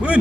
ปื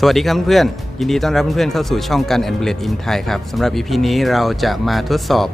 สวัสดีครับเพื่อนๆยินดีต้อนรับเพื่อนๆเข้าสู่ช่องกันแอนเบลดอินไทยครับสำหรับ EP นี้เราจะมาทดสอบ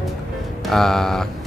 อ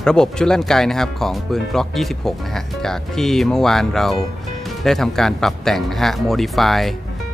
ระบบชุดลั่นไกนะครับของปืนกล็อก 26 นะฮะ จากที่เมื่อวานเราได้ทำการปรับแต่งนะฮะ modify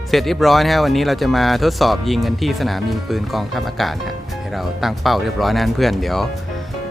เสร็จเรียบร้อยนะฮะวันนี้เราจะมาทดสอบยิงกันที่สนามยิงปืนกองทัพอากาศฮะให้เราตั้งเป้าเรียบร้อยนะเพื่อนเดี๋ยว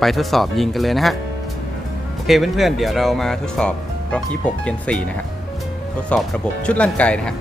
ไปทดสอบยิงกันเลยนะฮะโอเคเพื่อนๆเดี๋ยวเรามาทดสอบกล็อก 26 Gen 4 นะฮะทดสอบระบบชุดลั่นไกนะฮะ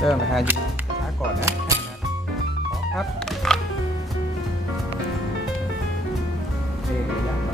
เริ่มนะฮะยิงช้าก่อนนะพร้อมครับเอ๊ะ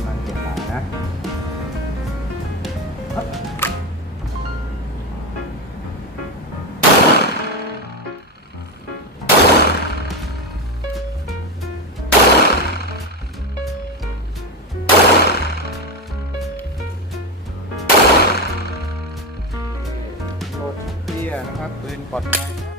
เคลียนะครับปืนปลอดภัยครับ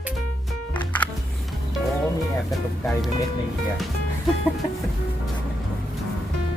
โอ้มีแอบกระตุกใจไปเม็ดหนึ่งเนี่ย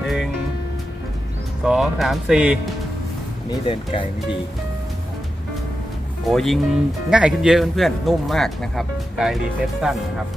หนึ่งสองสามสี่นี่เดินไกลไม่ดีโอ้ยิงง่ายขึ้นเยอะเพื่อนๆนุ่มมากนะครับไกลรีเซปสั้นนะครับ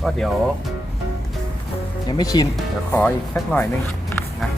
ก็เดี๋ยว ยังไม่ชิน เดี๋ยวขออีกสักหน่อยนึงนะ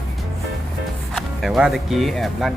แต่ว่าตะกี้แอบลั่น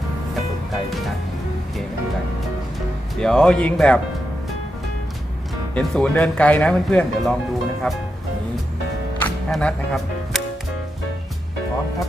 เดี๋ยวยิงแบบ เห็นศูนย์เดินไกลนะเพื่อนๆ เดี๋ยวลองดูนะครับ นี่แค่นัดนะครับ พร้อมครับ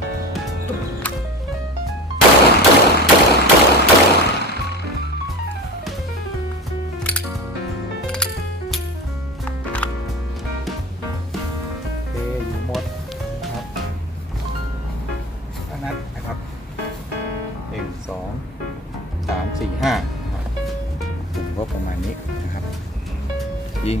ยิง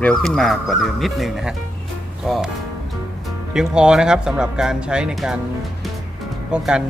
เร็วขึ้นมากว่าเดิมนิดนึงนะฮะ ก็เพียงพอนะครับสำหรับการใช้ในการป้องกัน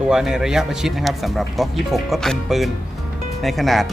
ตัวในระยะประชิดนะครับสำหรับก๊อก26 ก็เป็นปืนในขนาด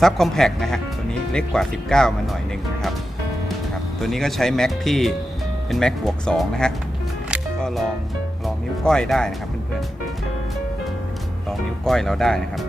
ซับคอมแพกนะฮะ ตัวนี้เล็กกว่า 19 มาหน่อยหนึ่งนะครับครับ ตัวนี้ก็ใช้แม็กที่เป็นแม็กบวก2นะฮะ ก็ลองลองนิ้วก้อยได้นะครับเพื่อนๆลองนิ้วก้อยเราได้นะครับ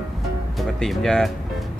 ปกติมันจะ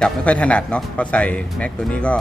จับไม่ค่อยถนัดเนาะพอใส่แม็กตัวนี้ก็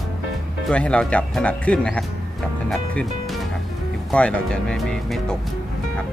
ช่วยให้เราจับถนัดขึ้นนะฮะจับถนัดขึ้นนะครับนิ้วก้อยเราจะไม่ไม่ไม่ตกนะครับ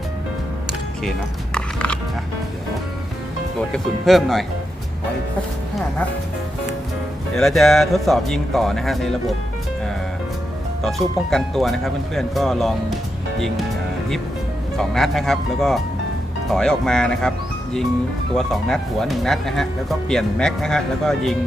โอเคเนาะอะเดี๋ยวโหลดกระสุนเพิ่มหน่อยขออีกสักห้านัดเดี๋ยวเราจะทดสอบยิงต่อนะฮะในระบบต่อสู้ป้องกันตัวนะครับ เพื่อนๆก็ลองยิงฮิปสองนัดนะครับ แล้วก็ถอยออกมานะครับ ยิงตัว 2 นัดหัว 1 นัดนะฮะแล้วก็เปลี่ยนแม็กนะฮะแล้วก็ยิง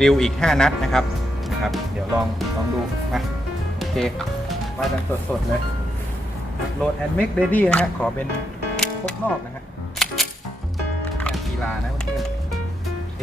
ริวอีก 5 นัดนะครับนะครับ เดี๋ยวลองลองดูมาโอเคมากันสดๆเลยโหลดแอนด์เมกเรดี้นะฮะขอเป็นพกนอกนะฮะกีฬานะเพื่อนโอเค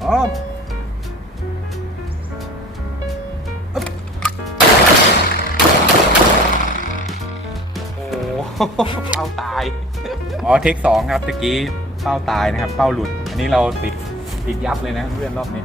พร้อมโอ้โหเป้าตาย อ๋อเทคสองครับตะกี้เป้าตายนะครับ เป้าหลุด อันนี้เราติดติดยับเลยนะเพื่อนรอบนี้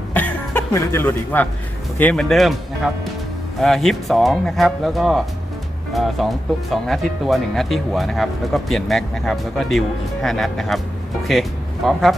ไม่รู้จะหลุดอีกว่าโอเคเหมือนเดิมนะครับฮิปสองนะครับ แล้วก็สองตุสองนัดที่ตัวหนึ่งนัดที่หัวนะครับ แล้วก็เปลี่ยนแม็กนะครับ แล้วก็ดิวอีก 5 นัดนะครับ โอเค พร้อมครับ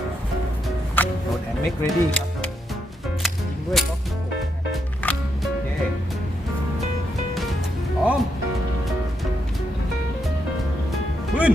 โหลดแอนด์เมกเรดี้ครับยิงด้วยบล็อกที่หโอเคพร้อมปืน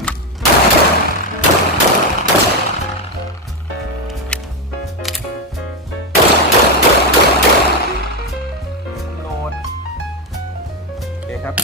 คครับ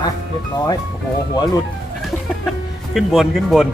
อะเรียบร้อย โอ้โห หัวหลุด ขึ้นบนขึ้นบน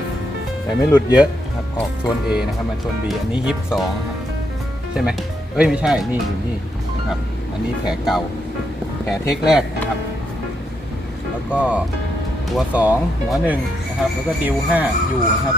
แต่ไม่หลุดเยอะครับ ออกโซน A นะครับมาโซน B อันนี้ฮิป2ครับใช่ไหมเอ้ย ไม่ใช่ นี่อยู่นี่นะครับ อันนี้แผลเก่า แผลเทคแรกนะครับ แล้วก็ตัวสองหัวหนึ่งนะครับ แล้วก็ดิวห้าอยู่นะครับ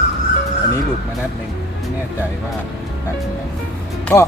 อันนี้หลุดมานัดหนึ่งไม่แน่ใจว่าหักยังไงก็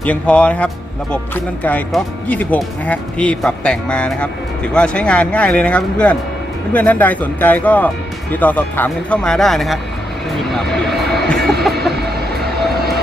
เพียงพอนะครับ ระบบชุดลั่นไกายกล็อก 26 นะฮะที่ปรับแต่งมานะครับ ถือว่าใช้งานง่ายเลยนะครับเพื่อนๆเพื่อนๆท่านใดสนใจก็ติดต่อสอบถามกันเข้ามาได้นะฮะได้ยินมาพอดี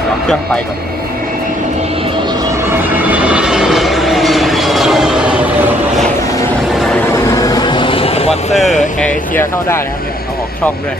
ลองเครื่องไปก่อนสปอเซอร์แอร์เอเชียเข้าได้นะครับเนี่ยเอาออกช่องด้วย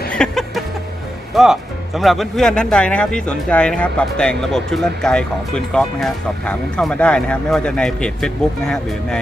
ก็ สำหรับเพื่อนๆท่านใดนะครับที่สนใจนะครับปรับแต่งระบบชุดลั่นไกของปืนกล็อกนะฮะสอบถามกันเข้ามาได้นะครับ ไม่ว่าจะในเพจ Facebook นะฮะหรือใน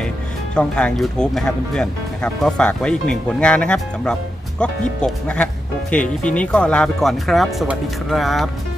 ช่องทาง YouTube นะครับเพื่อนๆนะครับก็ฝากไว้อีกหนึ่งผลงานนะครับสำหรับก๊อกยี่ปกนะฮะโอเค EP นี้ก็ลาไปก่อนครับ สวัสดีครับ